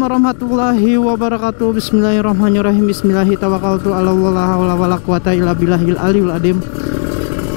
warahmatullahi wabarakatuh. Bismillahirrahmanirrahim. Bismillahirrahmanirrahim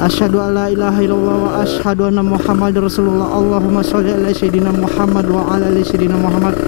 Asyhadu an la ilaha illallah wa asyhadu anna Muhammad Rasulullah. Allahumma sholli ala sayyidina Muhammad wa ala ali sayyidina Muhammad.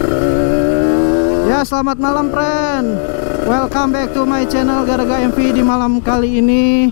Ya selamat malam friend. Welcome back to my channel Garaga MV di malam kali ini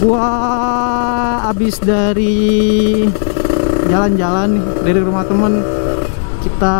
Gua abis dari jalan-jalan dari rumah temen kita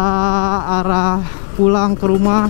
arah pulang ke rumah.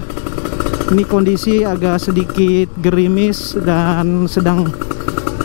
Ini kondisi agak sedikit gerimis dan sedang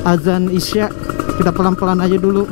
azan isya. Kita pelan-pelan aja dulu.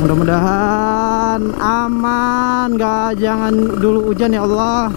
Mudah-mudahan aman gak jangan dulu hujan ya Allah.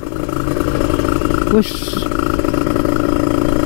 Wush.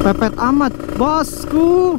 Pepet amat bosku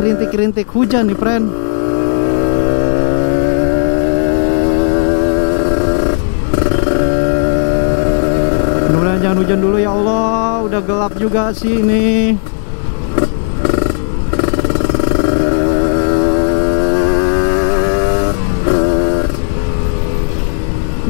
rintik-rintik hujan nih friend mudah-mudahan jangan hujan dulu ya Allah. Udah gelap juga sih ini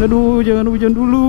aduh jangan hujan dulu.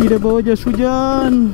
Tidak bawa jas hujan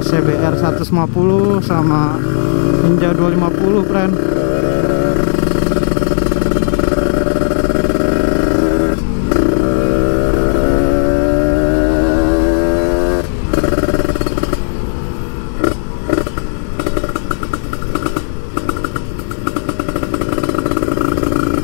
CBR 150 sama Ninja 250 friend.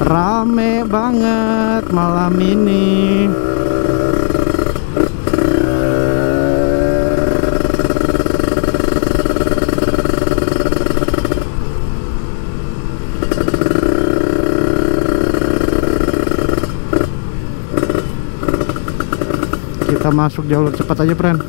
Rame banget malam ini kita masuk jalur cepat aja friend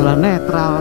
Malah netral.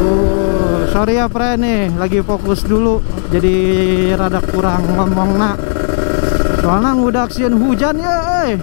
Oh, sorry ya friend nih. Lagi fokus dulu jadi rada kurang ngomong nak soalnya udah aksian hujan ya eh.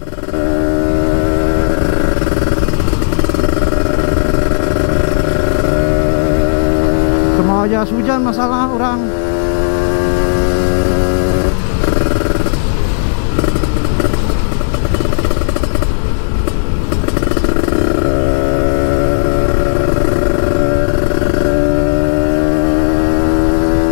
cuma aja hujan masalah orang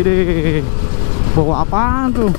Wih, bawa apaan tuh?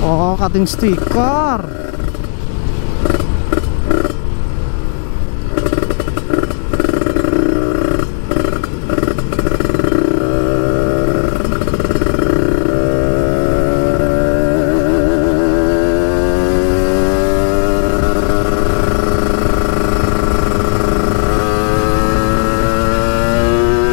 Oh, cutting stiker.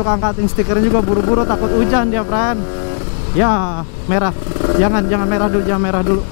Oke untuk angkatin stiker juga buru-buru takut hujan dia friend ya merah. Jangan jangan merah dulu jangan merah dulu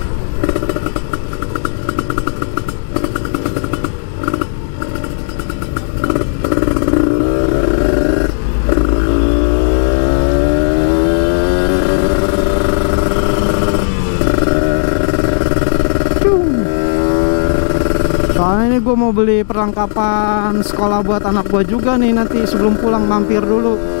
soalnya ini gue mau beli perlengkapan sekolah buat anak gue juga nih nanti sebelum pulang mampir dulu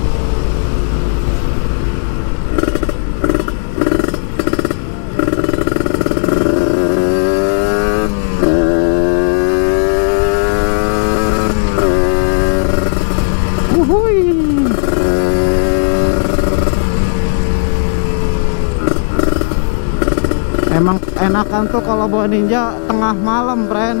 emang enakan tuh kalau bawa ninja tengah malam friend.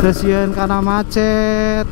Kesian karena macet.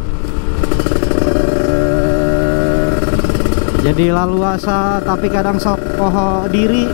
Jadi lalu asa tapi kadang sok poho diri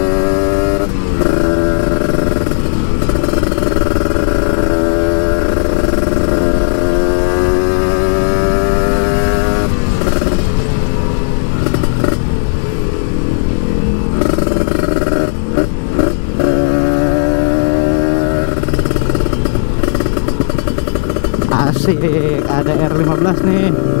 Asik, ada R15 nih.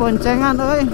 Boncengan, euy.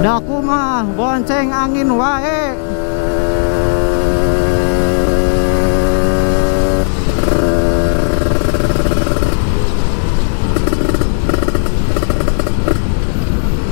Daku mah bonceng angin wae.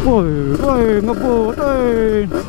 Woi, woi, ngebut, woi. Oi.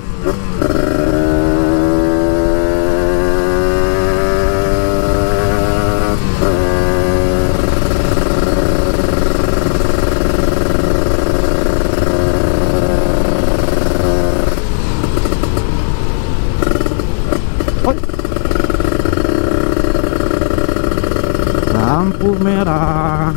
Merah.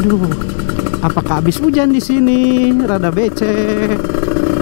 Aduh, apakah habis hujan di sini? Rada becek.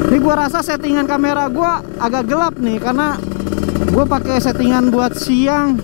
Ini gua rasa settingan kamera gua agak gelap nih karena gua pakai settingan buat siang.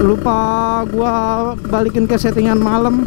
Lupa gua balikin ke settingan malam.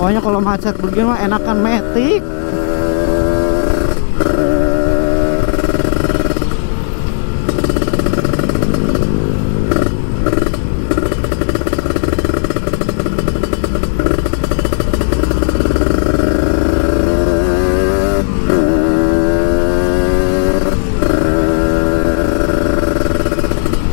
Pokoknya kalau macet begini mah enakan metik.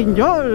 enjoy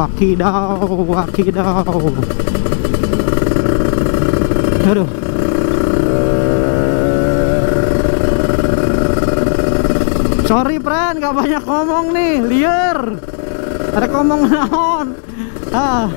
Wakidaw, wakidaw. Aduh. Sorry friend, gak banyak ngomong nih, liar. Ada ngomong naon. ah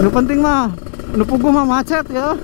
nu penting mah nu pugu mah macet ya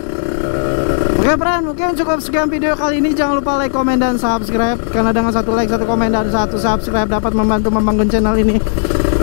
Oke friend, mungkin cukup sekian video kali ini Jangan lupa like, komen, dan subscribe Karena dengan satu like, satu komen, dan satu subscribe Dapat membantu membangun channel ini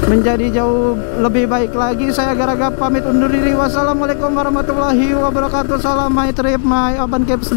Menjadi jauh lebih baik lagi. Saya Garaga pamit undur diri. Wassalamualaikum warahmatullahi wabarakatuh. Salam my trip, my open caps